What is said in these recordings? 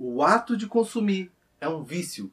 O ato de consumir é um vício.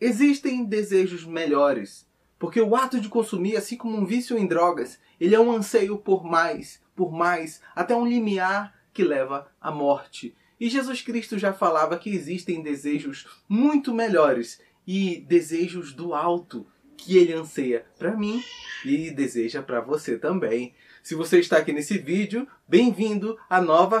Existem desejos melhores, porque o ato de consumir, assim como um vício em drogas, ele é um anseio por mais, por mais, até um limiar que leva à morte. E Jesus Cristo já falava que existem desejos muito melhores e desejos do alto que ele anseia para mim e deseja para você também. Se você está aqui nesse vídeo, bem-vindo à nova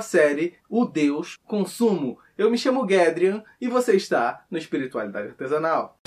série O Deus Consumo. Eu me chamo Gedrian e você está no Espiritualidade Artesanal.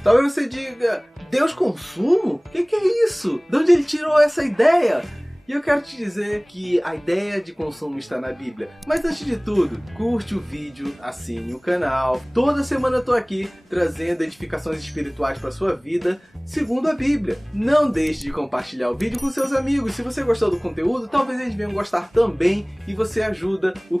Talvez você diga, Deus consumo? O que, que é isso? De onde ele tirou essa ideia? E eu quero te dizer que a ideia de consumo está na Bíblia. Mas antes de tudo, curte o vídeo, assine o canal. Toda semana eu tô aqui trazendo edificações espirituais para sua vida, segundo a Bíblia. Não deixe de compartilhar o vídeo com seus amigos. Se você gostou do conteúdo, talvez eles venham gostar também e você ajuda o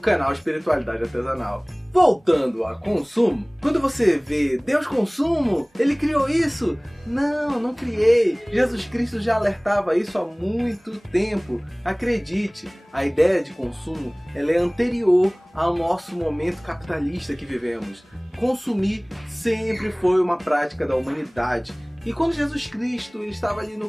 canal Espiritualidade Artesanal. Voltando a consumo, quando você vê Deus consumo, ele criou isso? Não, não criei. Jesus Cristo já alertava isso há muito tempo. Acredite, a ideia de consumo ela é anterior ao nosso momento capitalista que vivemos. Consumir sempre foi uma prática da humanidade. E quando Jesus Cristo estava ali no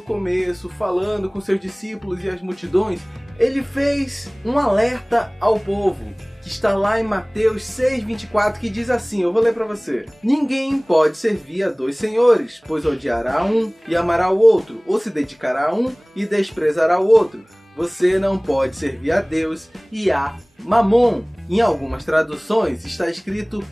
começo, falando com seus discípulos e as multidões, ele fez um alerta ao povo que está lá em Mateus 6:24 que diz assim, eu vou ler para você. Ninguém pode servir a dois senhores, pois odiará um e amará o outro, ou se dedicará a um e desprezará o outro. Você não pode servir a Deus e a Mamon. Em algumas traduções está escrito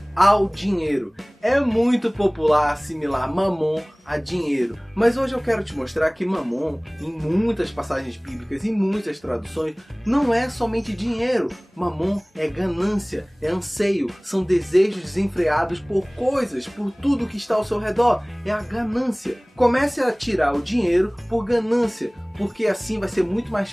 ao dinheiro. É muito popular assimilar mamon a dinheiro, mas hoje eu quero te mostrar que mamon, em muitas passagens bíblicas, em muitas traduções, não é somente dinheiro. Mamon é ganância, é anseio, são desejos desenfreados por coisas, por tudo que está ao seu redor. É a ganância. Comece a tirar o dinheiro por ganância, porque assim vai ser muito mais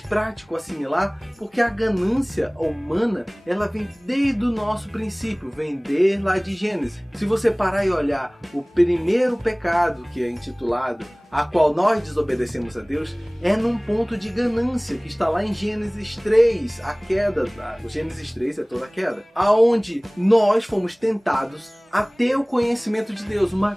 prático assimilar, porque a ganância humana, ela vem desde o nosso princípio, vem desde lá de Gênesis. Se você parar e olhar o primeiro pecado que é intitulado a qual nós desobedecemos a Deus, é num ponto de ganância, que está lá em Gênesis 3, a queda, o Gênesis 3 é toda a queda, aonde nós fomos tentados a ter o conhecimento de Deus, uma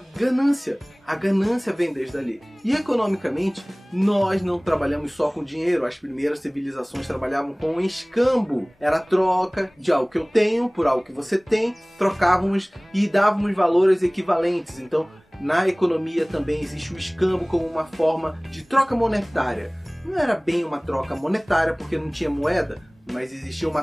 ganância. A ganância vem desde ali. E economicamente, nós não trabalhamos só com dinheiro. As primeiras civilizações trabalhavam com escambo. Era troca de algo que eu tenho por algo que você tem. Trocávamos e dávamos valores equivalentes. Então, na economia também existe o escambo como uma forma de troca monetária. Não era bem uma troca monetária porque não tinha moeda, mas existia uma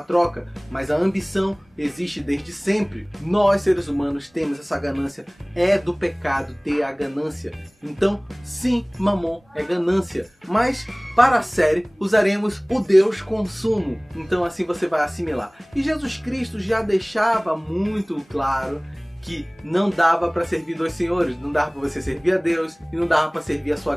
troca. Mas a ambição existe desde sempre. Nós, seres humanos, temos essa ganância. É do pecado ter a ganância. Então, sim, mamon é ganância. Mas, para a série, usaremos o Deus consumo. Então, assim você vai assimilar. E Jesus Cristo já deixava muito claro que não dava para servir dois senhores, não dava para você servir a Deus e não dava para servir a sua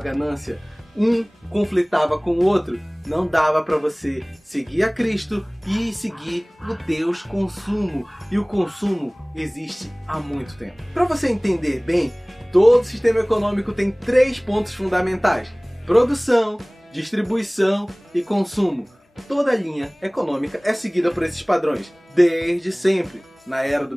ganância um conflitava com o outro. Não dava para você seguir a Cristo e seguir o Deus consumo. E o consumo existe há muito tempo. Para você entender bem, todo sistema econômico tem três pontos fundamentais: produção, distribuição e consumo. Toda linha econômica é seguida por esses padrões, desde sempre. Na era do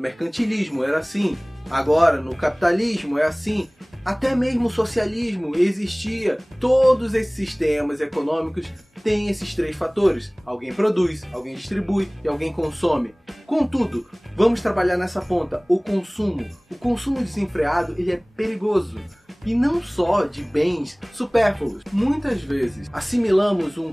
mercantilismo era assim, agora no capitalismo é assim, até mesmo o socialismo existia. Todos esses sistemas econômicos têm esses três fatores: alguém produz, alguém distribui e alguém consome. Contudo, vamos trabalhar nessa ponta, o consumo. O consumo desenfreado ele é perigoso e não só de bens supérfluos. Muitas vezes assimilamos um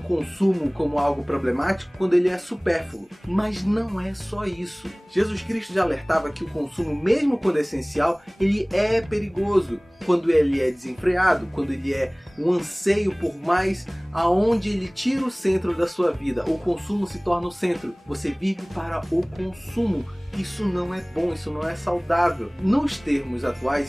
consumo como algo problemático quando ele é supérfluo, mas não é só isso. Jesus Cristo já alertava que o consumo, mesmo quando é essencial, ele é perigoso quando ele é desenfreado, quando ele é um anseio por mais, aonde ele tira o centro da sua vida. O consumo se torna o centro. Você vive para o consumo isso não é bom, isso não é saudável. Nos termos atuais,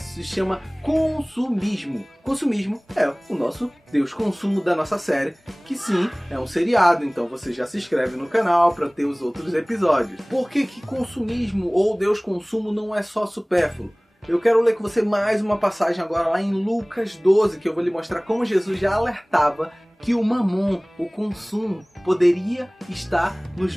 isso se chama consumismo. Consumismo é o nosso Deus consumo da nossa série, que sim, é um seriado, então você já se inscreve no canal para ter os outros episódios. Por que, que consumismo ou Deus consumo não é só supérfluo? Eu quero ler com você mais uma passagem agora lá em Lucas 12, que eu vou lhe mostrar como Jesus já alertava que o mamon, o consumo, poderia estar nos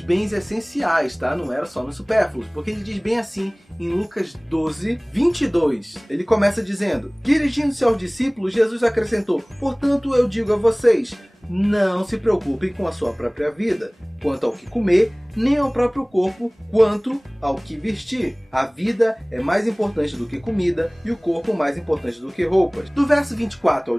bens essenciais, tá? Não era só nos supérfluos, porque ele diz bem assim em Lucas 12, 22. Ele começa dizendo: Dirigindo-se aos discípulos, Jesus acrescentou: Portanto, eu digo a vocês, não se preocupem com a sua própria vida, quanto ao que comer, nem ao próprio corpo, quanto ao que vestir. A vida é mais importante do que comida e o corpo mais importante do que roupas. Do verso 24 ao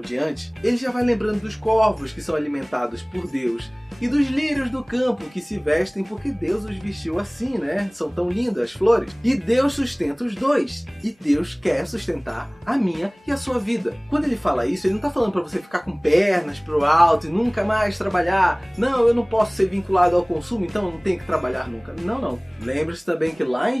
diante, ele já vai lembrando dos corvos que são alimentados por Deus e dos lírios do campo que se vestem porque Deus os vestiu assim, né? São tão lindas as flores. E Deus sustenta os dois. E Deus quer sustentar a minha e a sua vida. Quando ele fala isso, ele não está falando para você ficar com pernas pro alto e nunca mais trabalhar. Não, eu não posso ser vinculado ao consumo, então não tenho que trabalhar nunca. Não, não. Lembre-se também que lá em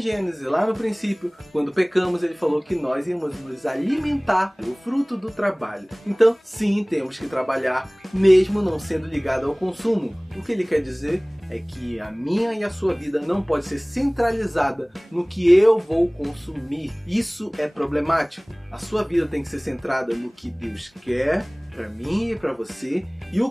Gênesis, lá no princípio, quando pecamos, ele falou que nós íamos nos alimentar do fruto do trabalho. Então, sim, temos que trabalhar, mesmo não sendo ligado ao consumo. O que ele quer dizer é que a minha e a sua vida não pode ser centralizada no que eu vou consumir. Isso é problemático. A sua vida tem que ser centrada no que Deus quer para mim e para você, e o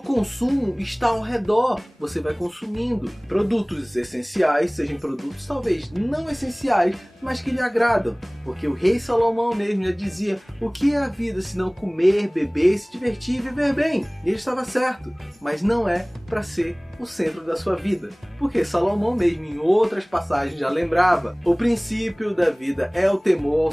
consumo está ao redor. Você vai consumindo produtos essenciais, sejam produtos talvez não essenciais, mas que lhe agradam, porque o rei Salomão mesmo já dizia: "O que é a vida se não comer, beber, se divertir e viver bem?". E ele estava certo, mas não é para ser o centro da sua vida. Porque Salomão mesmo em outras passagens já lembrava: o princípio da vida é o temor ao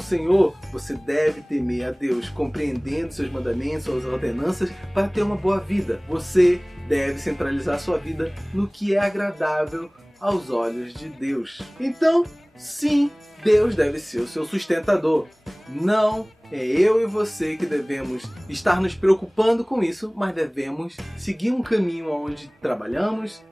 Senhor. Você deve temer a Deus, compreendendo seus mandamentos, suas ordenanças para ter uma boa vida. Você deve centralizar sua vida no que é agradável aos olhos de Deus. Então, sim, Deus deve ser o seu sustentador. Não é eu e você que devemos estar nos preocupando com isso, mas devemos seguir um caminho onde trabalhamos,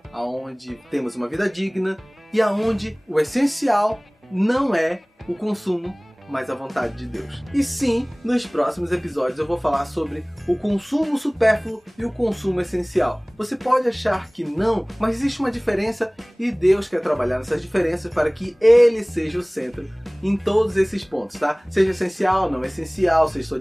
aonde temos uma vida digna e aonde o essencial não é o consumo mas a vontade de Deus. E sim, nos próximos episódios eu vou falar sobre o consumo supérfluo e o consumo essencial. Você pode achar que não, mas existe uma diferença e Deus quer trabalhar nessas diferenças para que Ele seja o centro em todos esses pontos, tá? Seja essencial, não essencial, seja sua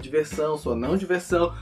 diversão, sua não diversão,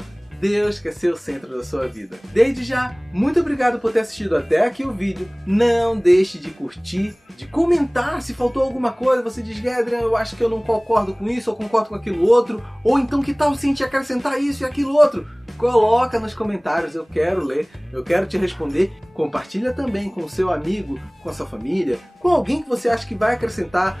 Deus quer ser o centro da sua vida. Desde já, muito obrigado por ter assistido até aqui o vídeo. Não deixe de curtir, de comentar se faltou alguma coisa. Você diz, Adrian, eu acho que eu não concordo com isso, ou concordo com aquilo outro. Ou então, que tal se a gente acrescentar isso e aquilo outro? Coloca nos comentários, eu quero ler, eu quero te responder. Compartilha também com o seu amigo, com a sua família, com alguém que você acha que vai acrescentar,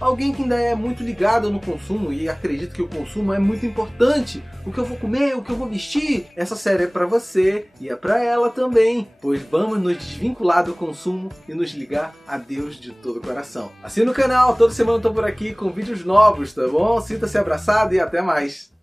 alguém que ainda é muito ligado no consumo e acredita que o consumo é muito importante. O que eu vou comer, o que eu vou vestir, essa série é para você e é para ela também, pois vamos nos desvincular do consumo e nos ligar a Deus de todo o coração. Assina o canal, toda semana eu tô por aqui com vídeos novos, tá bom? Sinta-se abraçado e até mais.